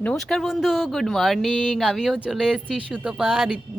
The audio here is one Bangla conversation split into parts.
নমস্কার বন্ধু, গুড মর্নিং। আমিও চলে এসেছি সুতপা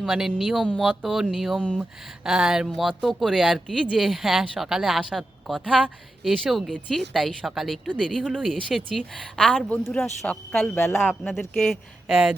মানে নিয়ম মতো নিয়ম মতো করে আর কি যে হ্যাঁ সকালে আসার কথা এসেও গেছি, তাই সকালে একটু দেরি হলেও এসেছি। আর বন্ধুরা, সকালবেলা আপনাদেরকে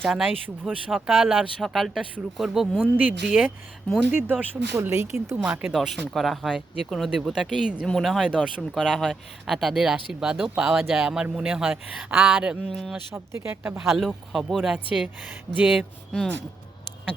জানাই শুভ সকাল। আর সকালটা শুরু করব মন্দির দিয়ে। মন্দির দর্শন করলেই কিন্তু মাকে দর্শন করা হয়। যে কোনো দেবতাকেই মনে হয় দর্শন করা হয়। আর তাদের আশীর্বাদও পাওয়া যায় আমার মনে হয়। আর সব থেকে একটা ভালো খবর আছে যে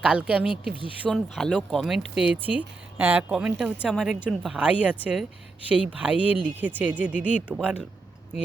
কালকে আমি একটি ভীষণ ভালো কমেন্ট পেয়েছি। কমেন্টটা হচ্ছে আমার একজন ভাই আছে, সেই ভাইয়ে লিখেছে যে, দিদি, তোমার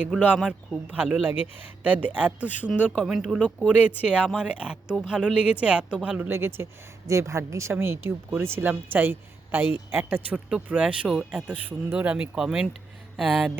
এগুলো আমার খুব ভালো লাগে। তা এত সুন্দর কমেন্টগুলো করেছে, আমার এত ভালো লেগেছে, এত ভালো লেগেছে যে, ভাগ্যিস আমি ইউটিউব করেছিলাম। চাই তাই একটা ছোট্ট প্রয়াসও এত সুন্দর আমি কমেন্ট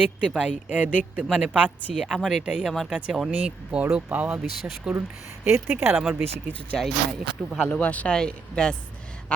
দেখতে পাই দেখতে মানে পাচ্ছি। আমার এটাই আমার কাছে অনেক বড় পাওয়া, বিশ্বাস করুন। এর থেকে আর আমার বেশি কিছু চাই না। একটু ভালোবাসায়, ব্যাস।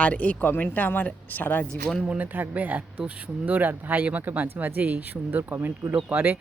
আর এই কমেন্টটা আমার সারা জীবন মনে থাকবে। এত সুন্দর। আর ভাই আমাকে মাঝে মাঝে এই সুন্দর কমেন্টগুলো করে।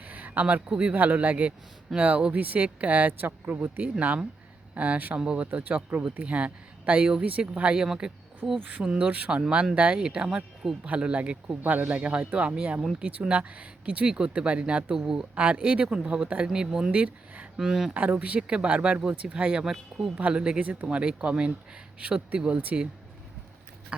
আমার খুবই ভালো লাগে। অভিষেক চক্রবর্তী নাম সম্ভবত চক্রবর্তী হ্যাঁ। তাই অভিষেক ভাই আমাকে খুব সুন্দর সম্মান দেয়, এটা আমার খুব ভালো লাগে, খুব ভালো লাগে। হয়তো আমি এমন কিছু না, কিছুই করতে পারি না, তবু আর এই দেখুন ভবতারিণীর মন্দির আর অভিষেককে বারবার বলছি, ভাই, আমার খুব ভালো লেগেছে তোমার এই কমেন্ট সত্যি বলছি।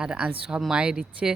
আর আজ সব মায়ের ইচ্ছে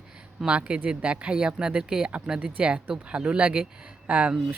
মাকে যে দেখাই আপনাদেরকে, আপনাদের যে এত ভালো লাগে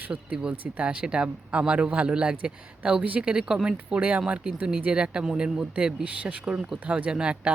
সত্যি বলছি তা সেটা আমারও ভালো লাগছে। তা অভিষেকের কমেন্ট পড়ে আমার কিন্তু নিজের একটা মনের মধ্যে বিশ্বাস করুন, কোথাও যেন একটা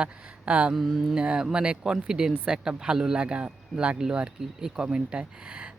মানে কনফিডেন্স একটা ভালো লাগা লাগল আর কি এই কমেন্টটায়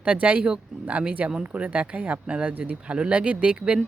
তা যাই হোক, আমি যেমন করে দেখাই, আপনারা যদি ভালো লাগে দেখবেন,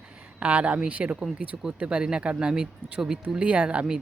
আর আমি সেরকম কিছু করতে পারি না, কারণ আমি ছবি তুলি আর আমি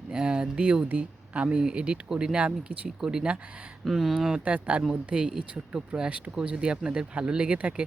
দিয়েও দিই। আমি এডিট করি না, আমি কিছুই করি না। তা, তার মধ্যে এই ছোট্ট প্রয়াসটুকু যদি আপনাদের ভালো লেগে থাকে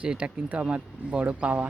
সেটা কিন্তু আমার বড় পাওয়া।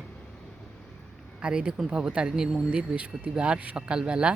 আর এই দেখুন ভবতারিণীর মন্দির, বৃহস্পতিবার সকালবেলা।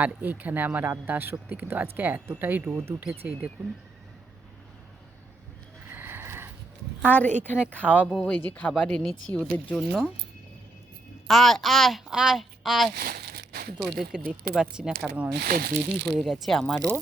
আর এইখানে আমার আদ্যা শক্তি কিন্তু আজকে এতটাই রোদ উঠেছে, এই দেখুন। আর এখানে খাওয়াবো, এই যে খাবার এনেছি ওদের জন্য। আয় আয় আয় আয়। কিন্তু ওদেরকে দেখতে পাচ্ছি না, কারণ অনেকটা দেরি হয়ে গেছে আমারও।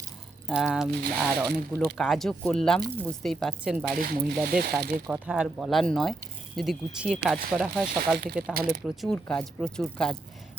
আর অনেকগুলো কাজও করলাম, বুঝতেই পাচ্ছেন বাড়ির মহিলাদের কাজের কথা আর বলার নয়। যদি গুছিয়ে কাজ করা হয় সকাল থেকে তাহলে প্রচুর কাজ প্রচুর কাজ।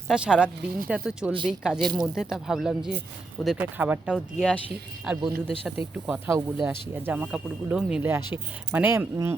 তা সারা দিনটা তো চলবেই কাজের মধ্যে, তা ভাবলাম যে ওদেরকে খাবারটাও দিয়ে আসি আর বন্ধুদের সাথে একটু কথাও বলে আসি আর জামা কাপড়গুলোও মেলে আসি। মানে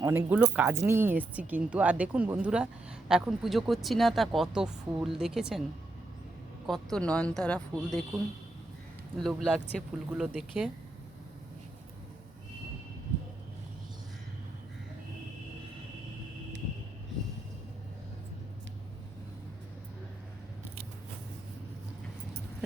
অনেকগুলো কাজ নিয়ে এসেছি কিন্তু। আর দেখুন বন্ধুরা, এখন পুজো করছি না, তা কত ফুল, দেখেছেন? কত নয়নতারা ফুল দেখুন। লোভ লাগছে ফুলগুলো দেখে।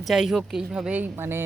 যাই হোক, এইভাবেই মানে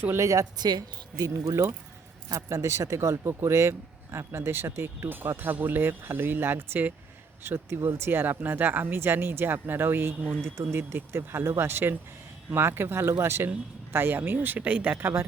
চলে যাচ্ছে দিনগুলো। আপনাদের সাথে গল্প করে, আপনাদের সাথে একটু কথা বলে ভালোই লাগছে। সত্যি বলছি, আর আপনারা, আমি জানি যে আপনারাও এই মন্দির তন্দির দেখতে ভালোবাসেন, মাকে ভালোবাসেন, তাই আমিও সেটাই দেখাবার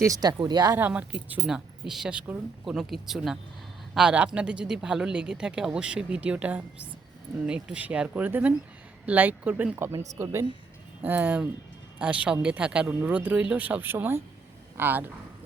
চেষ্টা করি। আর আমার কিচ্ছু না, বিশ্বাস করুন, কোনো কিচ্ছু না। আর আপনাদের যদি ভালো লেগে থাকে, অবশ্যই ভিডিওটা একটু শেয়ার করে দেবেন লাইক করবেন কমেন্টস করবেন আর সঙ্গে থাকার অনুরোধ রইল সব সময় আর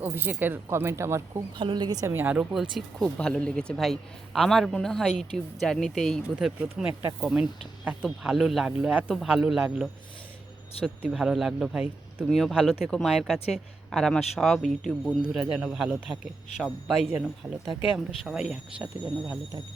অভিষেকের কমেন্ট আমার খুব ভালো লেগেছে, আমি আরও বলছি খুব ভালো লেগেছে। ভাই, আমার মনে হয় ইউটিউব জার্নিতে এই বোধহয় প্রথম একটা কমেন্ট এত ভালো লাগল, এত ভালো লাগল। সত্যি ভালো লাগল ভাই। তুমিও ভালো থেকো মায়ের কাছে, আর আমার সব ইউটিউব বন্ধুরা যেন ভালো থাকে, সবাই যেন ভালো থাকে, আমরা সবাই একসাথে যেন ভালো থাকি।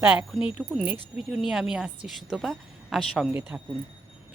তা এখন এইটুকু নেক্সট ভিডিও নিয়ে আমি আসছি সুতপা, আর সঙ্গে থাকুন,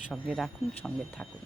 সঙ্গে রাখুন, সঙ্গে থাকুন।